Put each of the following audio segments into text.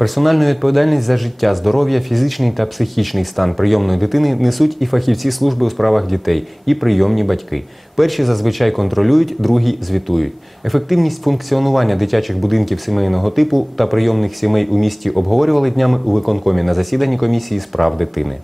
Персональну відповідальність за життя, здоров'я, фізичний та психічний стан прийомної дитини несуть і фахівці служби у справах дітей, і прийомні батьки. Перші зазвичай контролюють, другі звітують. Ефективність функціонування дитячих будинків сімейного типу та прийомних сімей у місті обговорювали днями у виконкомі на засіданні комісії справ дитини.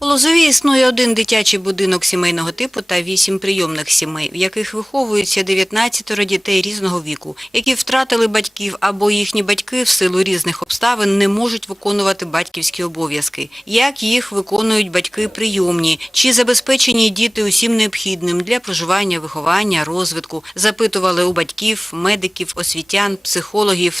У Лозові існує один дитячий будинок сімейного типу та вісім прийомних сімей, в яких виховуються 19 дітей різного віку, які втратили батьків або їхні батьки в силу різних обставин не можуть виконувати батьківські обов'язки. Як їх виконують батьки прийомні? Чи забезпечені діти усім необхідним для проживання, виховання, розвитку? Запитували у батьків, медиків, освітян, психологів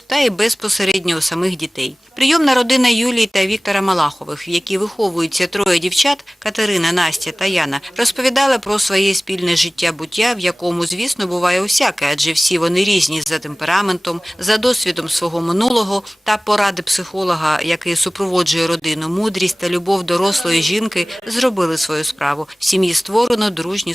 та і безпосередньо у самих дітей. Прийомна родина Юлії та Віктора Малахових, в якій виховуються троє дівчат Катерина, Настя та Яна, розповідали про своє спільне життя буття, в якому, звісно, буває усяке, адже всі вони різні за темпераментом, за досвідом свого минулого та поради психолога, який супроводжує родину, мудрість та любов дорослої жінки, зробили свою справу. В сім'ї створено дружні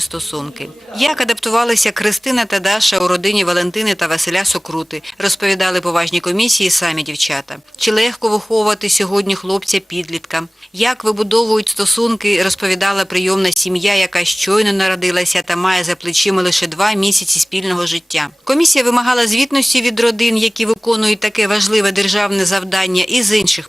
стосунки. Як адаптувалися Кристина та Даша у родині Валентини та Василя Сокрути, розповідали поважні комісії самі дівчата. Чи легко виховувати сьогодні хлопця-підлітка? Як вибудовують стосунки, розповідала прийомна сім'я, яка щойно народилася та має за плечима лише два місяці спільного життя. Комісія вимагала звітності від родин, які виконують таке важливе державне завдання, і з інших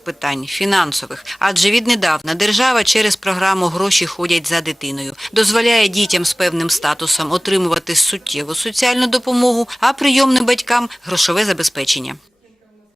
питань фінансових. Адже віднедавна держава через програму Гроші ходять за дитиною дозволяє дітям з певним статусом отримувати суттєву соціальну допомогу, а прийомним батькам грошове забезпечення.